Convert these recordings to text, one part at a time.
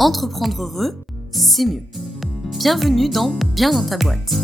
Entreprendre heureux, c'est mieux. Bienvenue dans Bien dans ta boîte.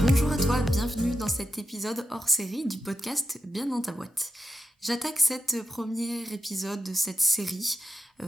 Bonjour à toi, bienvenue dans cet épisode hors série du podcast Bien dans ta boîte. J'attaque cet premier épisode de cette série euh,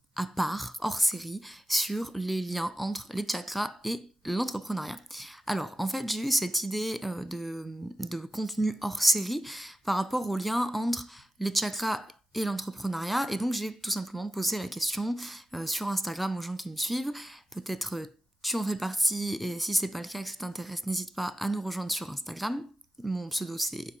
à part, hors série, sur les liens entre les chakras et l'entrepreneuriat. Alors, en fait, j'ai eu cette idée euh, de, contenu hors série par rapport au lien entre les chakras et l'entrepreneuriat, et donc j'ai tout simplement posé la question euh, sur Instagram aux gens qui me suivent. Peut-être euh, tu en fais partie, et si c'est pas le cas que ça t'intéresse, n'hésite pas à nous rejoindre sur Instagram. Mon pseudo c'est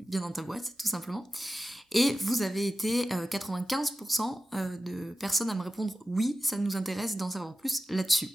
bien dans ta boîte, tout simplement. Et vous avez été 95% de personnes à me répondre oui, ça nous intéresse d'en savoir plus là-dessus.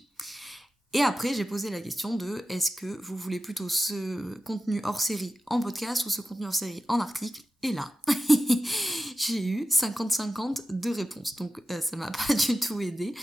Et après, j'ai posé la question de est-ce que vous voulez plutôt ce contenu hors série en podcast ou ce contenu hors série en article? Et là, j'ai eu 50-50 de réponses. Donc euh, ça m'a pas du tout aidé.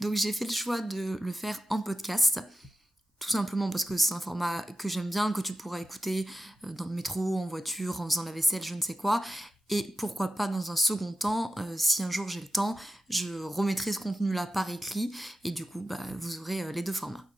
Donc j'ai fait le choix de le faire en podcast. Tout simplement parce que c'est un format que j'aime bien, que tu pourras écouter euh, dans le métro, en voiture, en faisant la vaisselle, je ne sais quoi. Et pourquoi pas dans un second temps, euh, si un jour j'ai le temps, je remettrai ce contenu-là par écrit et du coup, bah, vous aurez euh, les deux formats.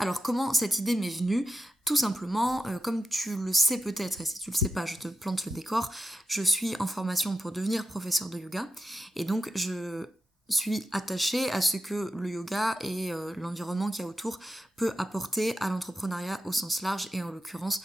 Alors comment cette idée m'est venue? Tout simplement, comme tu le sais peut-être, et si tu le sais pas, je te plante le décor, je suis en formation pour devenir professeur de yoga, et donc je suis attachée à ce que le yoga et l'environnement qu'il y a autour peut apporter à l'entrepreneuriat au sens large, et en l'occurrence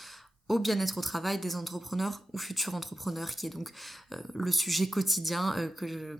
au bien-être au travail des entrepreneurs ou futurs entrepreneurs, qui est donc euh, le sujet quotidien euh, que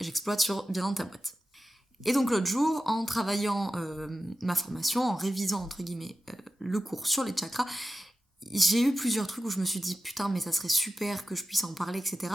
j'exploite sur Bien dans ta boîte. Et donc l'autre jour, en travaillant euh, ma formation, en révisant entre guillemets le cours sur les chakras, j'ai eu plusieurs trucs où je me suis dit putain mais ça serait super que je puisse en parler, etc.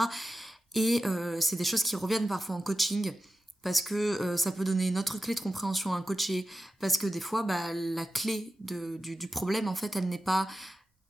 Et c'est des choses qui reviennent parfois en coaching parce que ça peut donner une autre clé de compréhension à un coaché, parce que des fois bah, la clé du, problème en fait elle n'est pas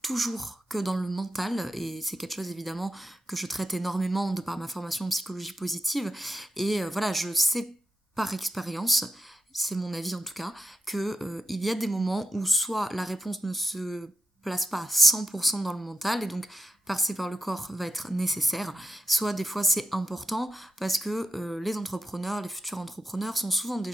toujours que dans le mental, et c'est quelque chose évidemment que je traite énormément de par ma formation en psychologie positive, et euh, voilà, je sais par expérience, c'est mon avis en tout cas, que euh, il y a des moments où soit la réponse ne se place pas à 100% dans le mental, et donc passer par le corps va être nécessaire, soit des fois c'est important parce que euh, les entrepreneurs, les futurs entrepreneurs sont souvent des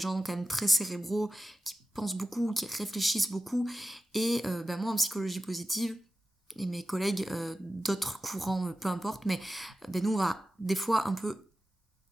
gens quand même très cérébraux qui pensent beaucoup, qui réfléchissent beaucoup. Et euh, bah, moi en psychologie positive, et mes collègues euh, d'autres courants, peu importe, mais ben nous on va des fois un peu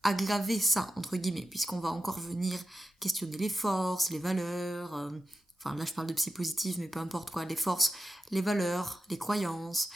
aggraver ça, entre guillemets, puisqu'on va encore venir questionner les forces, les valeurs, enfin là je parle de psy positive, mais peu importe quoi, les forces, les valeurs, les croyances,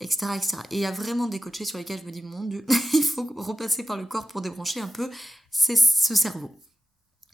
etc. etc. Et il y a vraiment des coachés sur lesquels je me dis, mon dieu, il faut repasser par le corps pour débrancher un peu ce cerveau.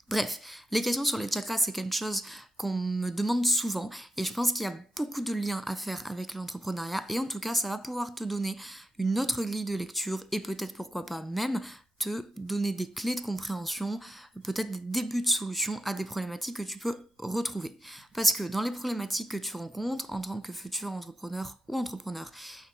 Bref, les questions sur les chakras, c'est quelque chose qu'on me demande souvent et je pense qu'il y a beaucoup de liens à faire avec l'entrepreneuriat et en tout cas, ça va pouvoir te donner une autre grille de lecture et peut-être pourquoi pas même te donner des clés de compréhension, peut-être des débuts de solutions à des problématiques que tu peux retrouver. Parce que dans les problématiques que tu rencontres en tant que futur entrepreneur ou entrepreneur,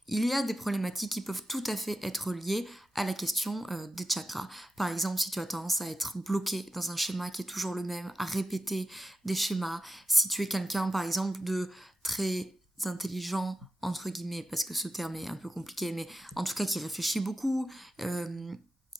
il y a des problématiques qui peuvent tout à fait être liées à la question euh, des chakras. Par exemple, si tu as tendance à être bloqué dans un schéma qui est toujours le même, à répéter des schémas, si tu es quelqu'un par exemple de très intelligent entre guillemets parce que ce terme est un peu compliqué mais en tout cas qui réfléchit beaucoup euh,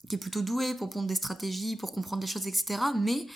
qui est plutôt doué pour prendre des stratégies pour comprendre des choses etc mais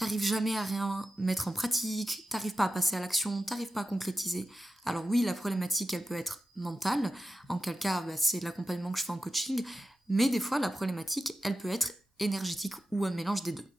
t'arrives jamais à rien mettre en pratique, t'arrives pas à passer à l'action, t'arrives pas à concrétiser. Alors oui, la problématique, elle peut être mentale, en quel cas bah, c'est l'accompagnement que je fais en coaching, mais des fois la problématique, elle peut être énergétique ou un mélange des deux.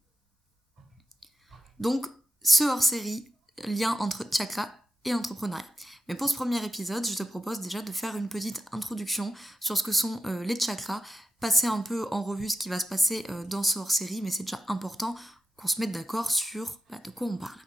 Donc, ce hors-série, lien entre chakra et entrepreneuriat. Mais pour ce premier épisode, je te propose déjà de faire une petite introduction sur ce que sont euh, les chakras, passer un peu en revue ce qui va se passer euh, dans ce hors-série, mais c'est déjà important qu'on se mette d'accord sur bah, de quoi on parle.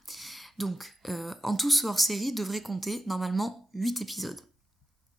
Donc, euh, en tout, ce hors-série devrait compter normalement 8 épisodes.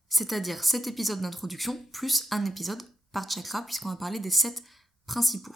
C'est-à-dire 7 épisodes d'introduction plus un épisode par chakra, puisqu'on va parler des 7 principaux.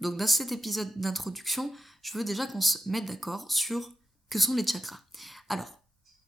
Donc, dans cet épisode d'introduction, je veux déjà qu'on se mette d'accord sur que sont les chakras. Alors,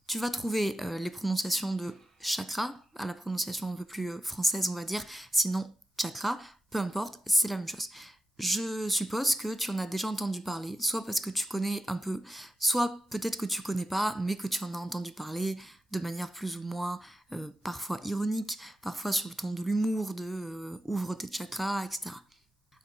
tu vas trouver euh, les prononciations de chakra, à la prononciation un peu plus française, on va dire, sinon chakra, peu importe, c'est la même chose. je suppose que tu en as déjà entendu parler, soit parce que tu connais un peu, soit peut-être que tu connais pas, mais que tu en as entendu parler de manière plus ou moins euh, parfois ironique, parfois sur le ton de l'humour, de euh, ouvre tes chakras, etc.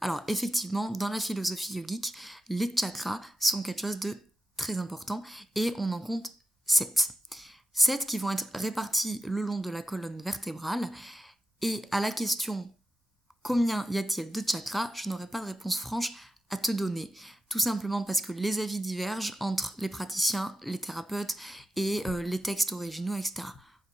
Alors effectivement, dans la philosophie yogique, les chakras sont quelque chose de très important et on en compte 7. 7 qui vont être répartis le long de la colonne vertébrale et à la question combien y a-t-il de chakras, je n'aurai pas de réponse franche à te donner. Tout simplement parce que les avis divergent entre les praticiens, les thérapeutes et euh, les textes originaux, etc.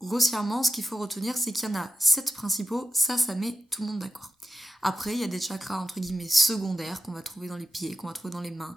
Grossièrement, ce qu'il faut retenir, c'est qu'il y en a sept principaux, ça, ça met tout le monde d'accord. Après, il y a des chakras entre guillemets secondaires qu'on va trouver dans les pieds, qu'on va trouver dans les mains.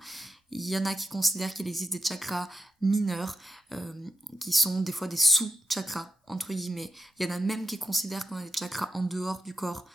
Il y en a qui considèrent qu'il existe des chakras mineurs, euh, qui sont des fois des sous-chakras, entre guillemets. Il y en a même qui considèrent qu'on a des chakras en dehors du corps.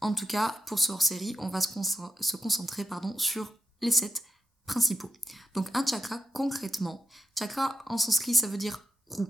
En tout cas, pour ce hors-série, on va se concentrer sur les sept principaux. Donc un chakra, concrètement, chakra en sanskrit, ça veut dire roue.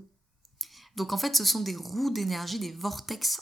Donc en fait, ce sont des roues d'énergie, des vortex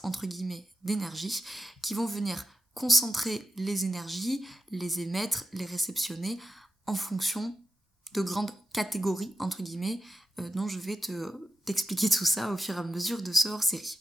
d'énergie, qui vont venir concentrer les énergies, les émettre, les réceptionner en fonction de grandes catégories entre guillemets, euh, dont je vais te t'expliquer tout ça au fur et à mesure de ce hors-série.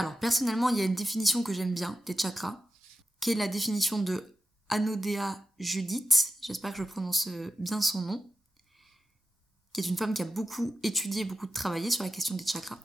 Alors personnellement, il y a une définition que j'aime bien des chakras, qui est la définition de Anodea Judith, j'espère que je prononce bien son nom, qui est une femme qui a beaucoup étudié, beaucoup travaillé sur la question des chakras,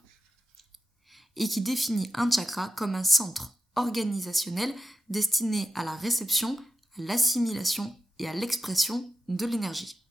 et qui définit un chakra comme un centre organisationnel destiné à la réception, à l'assimilation et à l'expression de l'énergie.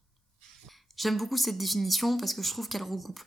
J'aime beaucoup cette définition parce que je trouve qu'elle regroupe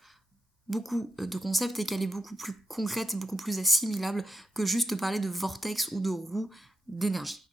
beaucoup euh, de concepts et qu'elle est beaucoup plus concrète beaucoup plus assimilable que juste parler de vortex ou de roue d'énergie.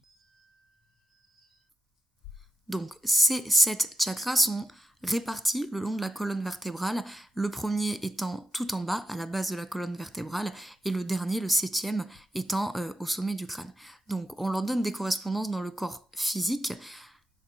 Donc ces sept chakras sont répartis le long de la colonne vertébrale, le premier étant tout en bas, à la base de la colonne vertébrale, et le dernier, le septième, étant euh, au sommet du crâne. Donc on leur donne des correspondances dans le corps physique,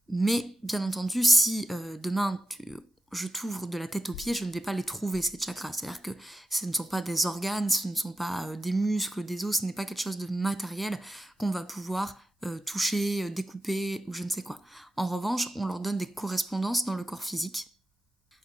mais bien entendu, si euh, demain tu, je t'ouvre de la tête aux pieds, je ne vais pas les trouver, ces chakras. C'est-à-dire que ce ne sont pas des organes, ce ne sont pas euh, des muscles, des os, ce n'est pas quelque chose de matériel qu'on va pouvoir euh, toucher, euh, découper ou je ne sais quoi. En revanche, on leur donne des correspondances dans le corps physique.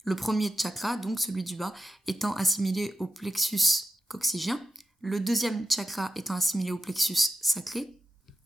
Le premier chakra, donc celui du bas, étant assimilé au plexus coccygien, le deuxième chakra étant assimilé au plexus sacré,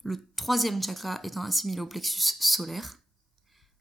le troisième chakra étant assimilé au plexus solaire,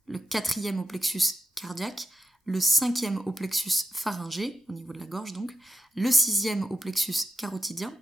le quatrième au plexus cardiaque, le cinquième au plexus pharyngé, au niveau de la gorge donc, le sixième au plexus carotidien,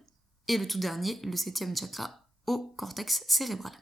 et le tout dernier, le septième chakra, au cortex cérébral.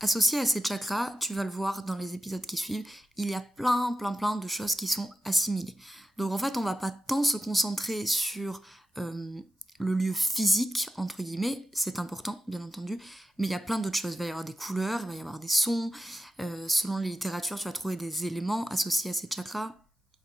Associé à ces chakras, tu vas le voir dans les épisodes qui suivent, il y a plein plein plein de choses qui sont assimilées. Donc en fait, on va pas tant se concentrer sur euh, le lieu physique, entre guillemets, c'est important, bien entendu, mais il y a plein d'autres choses. Il va y avoir des couleurs, il va y avoir des sons. Euh, selon les littératures, tu vas trouver des éléments associés à ces chakras.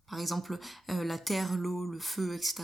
Par exemple, euh, la terre, l'eau, le feu, etc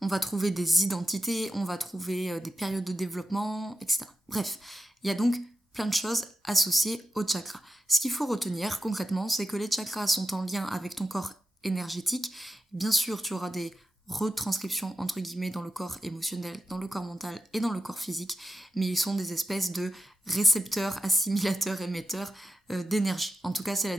on va trouver des identités, on va trouver euh, des périodes de développement, etc. Bref, il y a donc plein de choses associées aux chakras. Ce qu'il faut retenir concrètement, c'est que les chakras sont en lien avec ton corps énergétique. Bien sûr, tu auras des retranscriptions entre guillemets dans le corps émotionnel, dans le corps mental et dans le corps physique, mais ils sont des espèces de récepteurs, assimilateurs, émetteurs euh, d'énergie. En tout cas, c'est la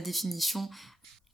définition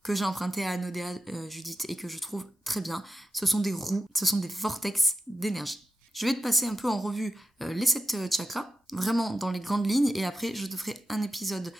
que j'ai emprunté à Anodea euh, Judith et que je trouve très bien. Ce sont des roues, ce sont des vortex d'énergie. Je vais te passer un peu en revue euh, les sept euh, chakras, vraiment dans les grandes lignes, et après je te ferai un épisode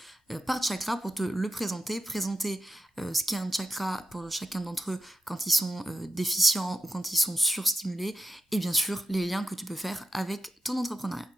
par chakra pour te le présenter, présenter ce qu'est un chakra pour chacun d'entre eux quand ils sont déficients ou quand ils sont surstimulés, et bien sûr les liens que tu peux faire avec ton entrepreneuriat.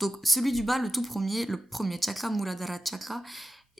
Donc celui du bas, le tout premier, le premier chakra, Muladhara Chakra,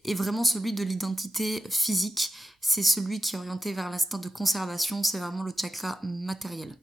est vraiment celui de l'identité physique. C'est celui qui est orienté vers l'instinct de conservation, c'est vraiment le chakra matériel.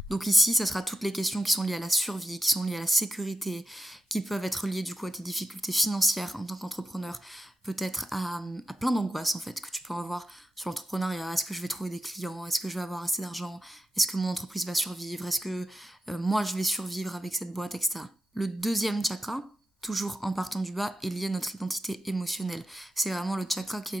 Donc ici, ça sera toutes les questions qui sont liées à la survie, qui sont liées à la sécurité, qui peuvent être liées du coup à tes difficultés financières en tant qu'entrepreneur, peut-être à, plein d'angoisses en fait que tu peux avoir sur l'entrepreneuriat. Est-ce que je vais trouver des clients? Est-ce que je vais avoir assez d'argent? Est-ce que mon entreprise va survivre? Est-ce que euh, moi je vais survivre avec cette boîte, etc. Le deuxième chakra, toujours en partant du bas, est lié à notre identité émotionnelle. C'est vraiment le chakra qui est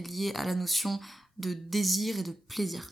lié à la notion de désir et de plaisir.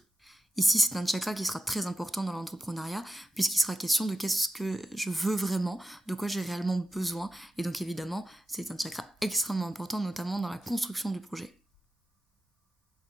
Ici, c'est un chakra qui sera très important dans l'entrepreneuriat, puisqu'il sera question de qu'est-ce que je veux vraiment, de quoi j'ai réellement besoin. Et donc évidemment, c'est un chakra extrêmement important, notamment dans la construction du projet.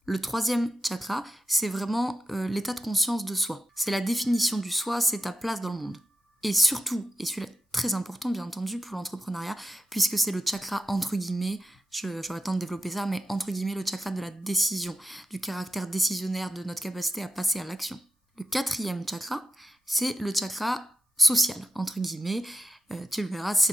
Le troisième chakra, c'est vraiment euh, l'état de conscience de soi. C'est la définition du soi, c'est ta place dans le monde. Et surtout, et celui-là très important bien entendu pour l'entrepreneuriat, puisque c'est le chakra entre guillemets, j'aurais temps de développer ça, mais entre guillemets le chakra de la décision, du caractère décisionnaire de notre capacité à passer à l'action. Le quatrième chakra, c'est le chakra social, entre guillemets. Euh, tu le verras, c'est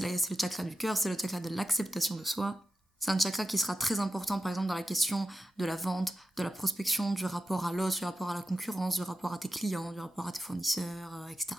le chakra du cœur, c'est le chakra de l'acceptation de soi, c'est un chakra qui sera très important, par exemple, dans la question de la vente, de la prospection, du rapport à l'autre, du rapport à la concurrence, du rapport à tes clients, du rapport à tes fournisseurs, euh, etc.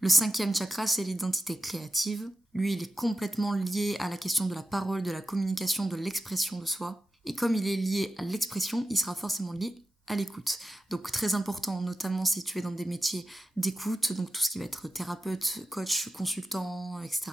Le cinquième chakra, c'est l'identité créative. Lui, il est complètement lié à la question de la parole, de la communication, de l'expression de soi. Et comme il est lié à l'expression, il sera forcément lié à l'écoute. Donc très important, notamment si tu es dans des métiers d'écoute, donc tout ce qui va être thérapeute, coach, consultant, etc.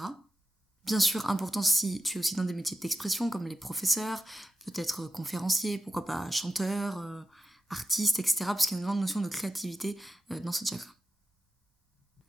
Bien sûr, important si tu es aussi dans des métiers d'expression comme les professeurs, peut-être conférenciers, pourquoi pas chanteurs, euh, artistes, etc. Parce qu'il y a une grande notion de créativité euh, dans ce chakra.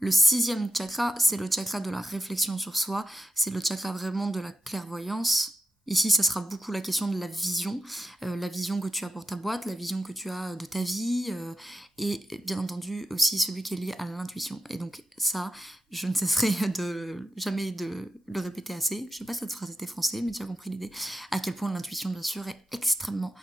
Le sixième chakra, c'est le chakra de la réflexion sur soi, c'est le chakra vraiment de la clairvoyance, Ici, ça sera beaucoup la question de la vision, euh, la vision que tu as pour ta boîte, la vision que tu as de ta vie, euh, et bien entendu aussi celui qui est lié à l'intuition. Et donc ça, je ne cesserai de jamais de le répéter assez. Je sais pas si cette phrase était français, mais tu as compris l'idée. À quel point l'intuition, bien sûr, est extrêmement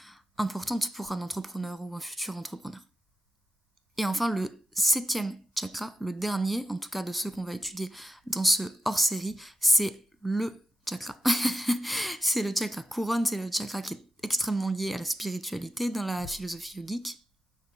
importante pour un entrepreneur ou un futur entrepreneur. Et enfin, le septième chakra, le dernier, en tout cas de ceux qu'on va étudier dans ce hors-série, c'est le chakra. c'est le chakra couronne, c'est le chakra qui est extrêmement lié à la spiritualité dans la philosophie yogique.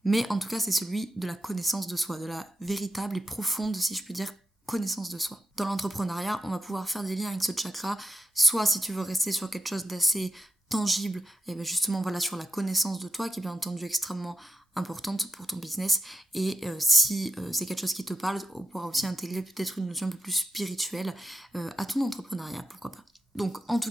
Mais en tout cas, c'est celui de la connaissance de soi, de la véritable et profonde, si je puis dire, connaissance de soi. Dans l'entrepreneuriat, on va pouvoir faire des liens avec ce chakra, soit si tu veux rester sur quelque chose d'assez tangible, et bien justement voilà sur la connaissance de toi qui est bien entendu extrêmement importante pour ton business et euh, si euh, c'est quelque chose qui te parle, on pourra aussi intégrer peut-être une notion un peu plus spirituelle euh, à ton entrepreneuriat, pourquoi pas. Donc en tout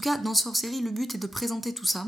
cas, dans ce série le but est de présenter tout ça.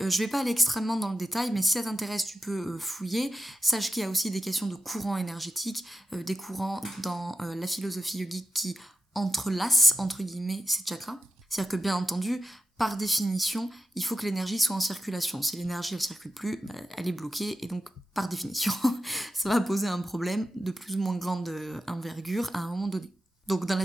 je vais pas aller extrêmement dans le détail, mais si ça t'intéresse, tu peux fouiller. Sache qu'il y a aussi des questions de courants énergétiques, des courants dans la philosophie yogique qui entrelacent, entre guillemets, ces chakras. C'est-à-dire que bien entendu, par définition, il faut que l'énergie soit en circulation. Si l'énergie elle circule plus, bah, elle est bloquée et donc par définition, ça va poser un problème de plus ou moins grande envergure à un moment donné. Donc dans la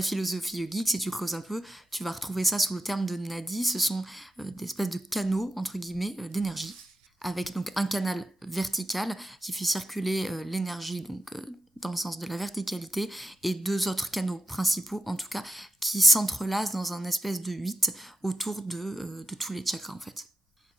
philosophie yogique, si tu creuses un peu, tu vas retrouver ça sous le terme de nadi, ce sont euh, des espèces de canaux entre guillemets euh, d'énergie avec donc un canal vertical qui fait circuler euh, l'énergie donc dans le sens de la verticalité, et deux autres canaux principaux, en tout cas, qui s'entrelacent dans un espèce de 8 autour de, euh, de tous les chakras, en fait.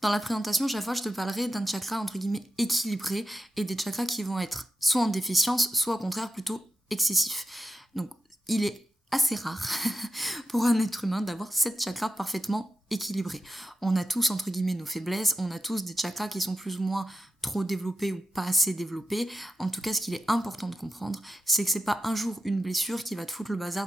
Dans la présentation, chaque fois, je te parlerai d'un chakra, entre guillemets, équilibré, et des chakras qui vont être soit en déficience, soit au contraire plutôt excessifs. Donc, il est assez rare pour un être humain d'avoir sept chakras parfaitement équilibrés. On a tous entre guillemets nos faiblesses, on a tous des chakras qui sont plus ou moins trop développés ou pas assez développés. En tout cas, ce qu'il est important de comprendre, c'est que c'est pas un jour une blessure qui va te foutre le bazar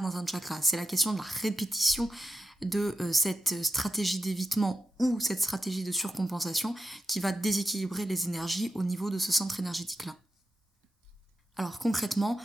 dans un chakra. C'est la question de la répétition de euh, cette stratégie d'évitement ou cette stratégie de surcompensation qui va déséquilibrer les énergies au niveau de ce centre énergétique là. Alors concrètement,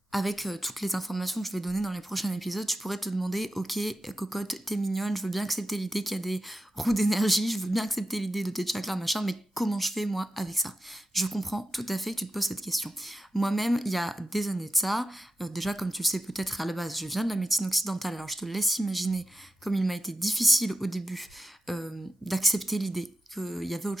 avec euh, toutes les informations que je vais donner dans les prochains épisodes, tu pourrais te demander, ok, cocotte, t'es mignonne, je veux bien accepter l'idée qu'il y a des roues d'énergie, je veux bien accepter l'idée de tes chakras, machin, mais comment je fais moi avec ça? Je comprends tout à fait que tu te poses cette question. Moi-même, il y a des années de ça, euh, déjà comme tu le sais peut-être à la base, je viens de la médecine occidentale, alors je te laisse imaginer comme il m'a été difficile au début euh, d'accepter l'idée qu'il y avait autre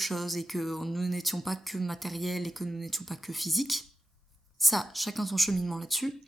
chose et que nous n'étions pas que matériel et que nous n'étions pas que physique. Ça, chacun son cheminement là-dessus.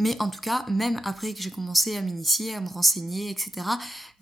Mais en tout cas, même après que j'ai commencé à m'initier, à me renseigner, etc.,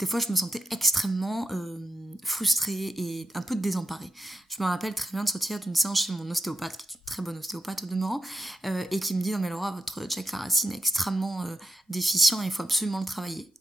des fois je me sentais extrêmement euh, frustrée et un peu désemparée. Je me rappelle très bien de sortir d'une séance chez mon ostéopathe, qui est une très bonne ostéopathe au demeurant, euh, et qui me dit, non mais Laura, votre chakra racine est extrêmement euh, déficient et il faut absolument le travailler.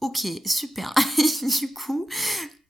Ok, super. du coup,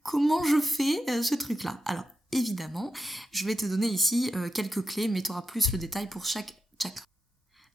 comment je fais ce truc-là? Alors, évidemment. Je vais te donner ici euh, quelques clés, mais tu auras plus le détail pour chaque chakra.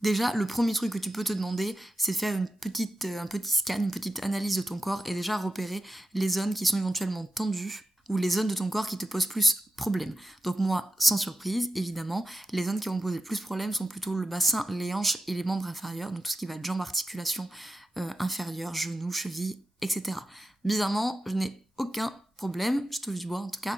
Déjà, le premier truc que tu peux te demander, c'est de faire euh, un petit scan, une petite analyse de ton corps et déjà repérer les zones qui sont éventuellement tendues ou les zones de ton corps qui te posent plus problème. Donc moi, sans surprise, évidemment, les zones qui vont me poser plus problème sont plutôt le bassin, les hanches et les membres inférieurs, donc tout ce qui va être jambes, articulations euh, inférieures, genoux, chevilles, etc. Bizarrement, je n'ai aucun problème, je touche du bois en tout cas,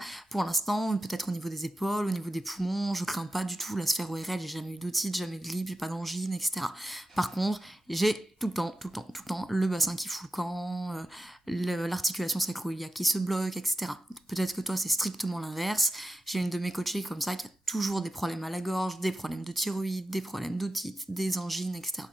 pour l'instant, peut-être au niveau des épaules, au niveau des poumons, je crains pas du tout la sphère ORL, j'ai jamais eu d'otite, jamais de grippe, j'ai pas d'angine, etc. Par contre, j'ai tout le temps, tout le temps, tout le temps le bassin qui fout le camp, euh, l'articulation sacro-iliaque qui se bloque, etc. Peut-être que toi c'est strictement l'inverse. J'ai une de mes coachées comme ça qui a toujours des problèmes à la gorge, des problèmes de thyroïde, des problèmes d'otite, des angines, etc.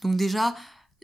Donc déjà,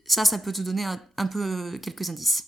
ça, ça peut te donner un peu quelques indices.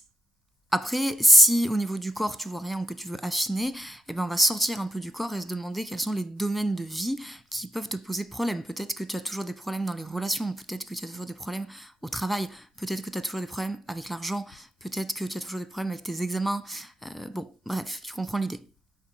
Après, si au niveau du corps tu vois rien ou que tu veux affiner, eh ben on va sortir un peu du corps et se demander quels sont les domaines de vie qui peuvent te poser problème. Peut-être que tu as toujours des problèmes dans les relations, peut-être que tu as toujours des problèmes au travail, peut-être que tu as toujours des problèmes avec l'argent, peut-être que tu as toujours des problèmes avec tes examens. Euh, bon, bref, tu comprends l'idée.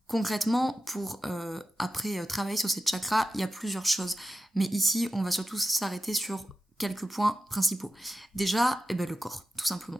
Concrètement, pour euh, après euh, travailler sur ces chakras, il y a plusieurs choses. Mais ici, on va surtout s'arrêter sur quelques points principaux. Déjà, eh ben, le corps, tout simplement.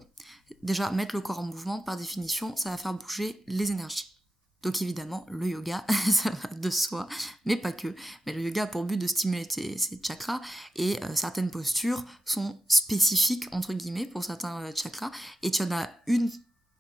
Déjà, mettre le corps en mouvement, par définition, ça va faire bouger les énergies. Donc évidemment, le yoga, ça va de soi, mais pas que. Mais le yoga a pour but de stimuler ces, chakras et euh, certaines postures sont spécifiques entre guillemets pour certains euh, chakras. Et tu en as une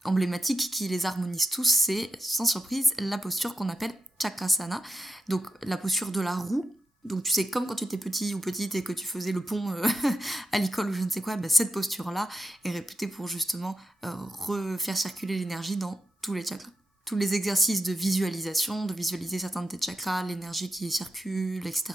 emblématique qui les harmonise tous, c'est sans surprise la posture qu'on appelle chakrasana. Donc la posture de la roue donc tu sais, comme quand tu étais petit ou petite et que tu faisais le pont euh, à l'école ou je ne sais quoi, bah, cette posture-là est réputée pour justement euh, refaire circuler l'énergie dans tous les chakras. Tous les exercices de visualisation, de visualiser certains de tes chakras, l'énergie qui circule, etc.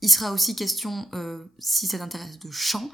Il sera aussi question, euh, si ça t'intéresse, de chant,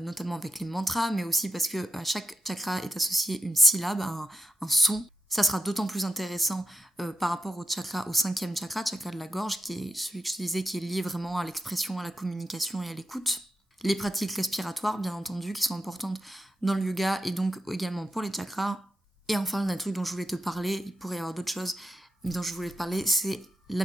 notamment avec les mantras, mais aussi parce que à chaque chakra est associé une syllabe, un son ça sera d'autant plus intéressant euh, par rapport au chakra, au cinquième chakra, chakra de la gorge, qui est celui que je te disais, qui est lié vraiment à l'expression, à la communication et à l'écoute. Les pratiques respiratoires, bien entendu, qui sont importantes dans le yoga et donc également pour les chakras. Et enfin, un truc dont je voulais te parler, il pourrait y avoir d'autres choses, mais dont je voulais te parler, c'est la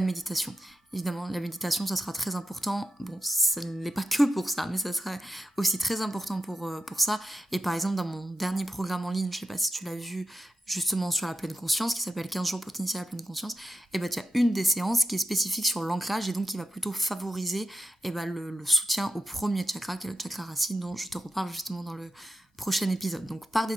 méditation. Évidemment, la méditation, ça sera très important. Bon, ça ne pas que pour ça, mais ça sera aussi très important pour, euh, pour ça. Et par exemple, dans mon dernier programme en ligne, je sais pas si tu l'as vu, justement sur la pleine conscience, qui s'appelle 15 jours pour t'initier à la pleine conscience, et eh ben tu as une des séances qui est spécifique sur l'ancrage et donc qui va plutôt favoriser eh ben, le, soutien au premier chakra, qui est le chakra racine, dont je te reparle justement dans le prochain épisode. Donc par des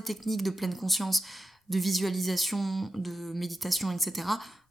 techniques de pleine conscience, de visualisation, de méditation, etc.,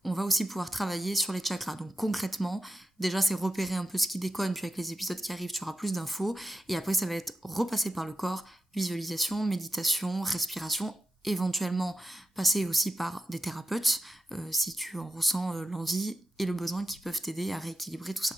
on va aussi pouvoir travailler sur les chakras. Donc concrètement, déjà c'est repérer un peu ce qui déconne, puis avec les épisodes qui arrivent, tu auras plus d'infos, et après ça va être repassé par le corps, visualisation, méditation, respiration, éventuellement passer aussi par des thérapeutes, euh, si tu en ressens euh, l'envie et le besoin qui peuvent t'aider à rééquilibrer tout ça.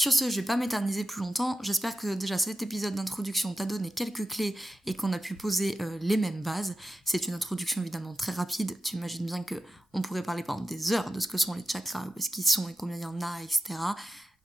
Sur ce, je vais pas m'éterniser plus longtemps. J'espère que déjà cet épisode d'introduction t'a donné quelques clés et qu'on a pu poser euh, les mêmes bases. C'est une introduction évidemment très rapide. Tu imagines bien que on pourrait parler pendant des heures de ce que sont les chakras, où est-ce qu'ils sont et combien il y en a, etc.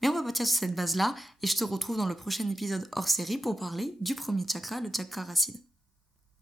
Mais on va partir sur cette base-là et je te retrouve dans le prochain épisode hors série pour parler du premier chakra, le chakra racine.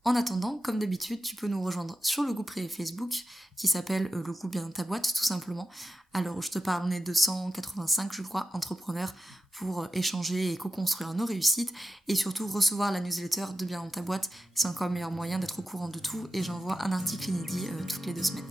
En attendant, comme d'habitude, tu peux nous rejoindre sur le groupe Facebook qui s'appelle euh, le groupe bien ta boîte tout simplement. Alors je te parle, on est 285 je crois entrepreneurs pour euh, échanger et co-construire nos réussites et surtout recevoir la newsletter de bien dans ta boîte. C'est encore le meilleur moyen d'être au courant de tout et j'envoie un article inédit euh, toutes les deux semaines.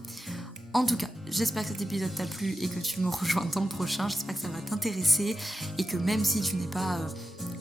En tout cas, j'espère que cet épisode t'a plu et que tu me rejoins dans le prochain. J'espère que ça va t'intéresser et que même si tu n'es pas euh,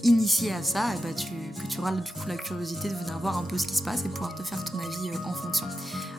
initié à ça, eh ben, tu, que tu auras du coup la curiosité de venir voir un peu ce qui se passe et pouvoir te faire ton avis en fonction.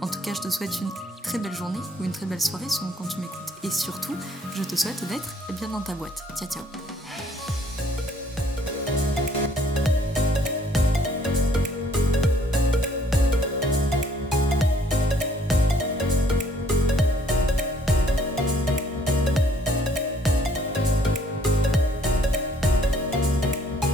En tout cas, je te souhaite une très belle journée ou une très belle soirée selon quand tu m'écoutes. Et surtout, je te souhaite d'être bien dans ta boîte. Ciao ciao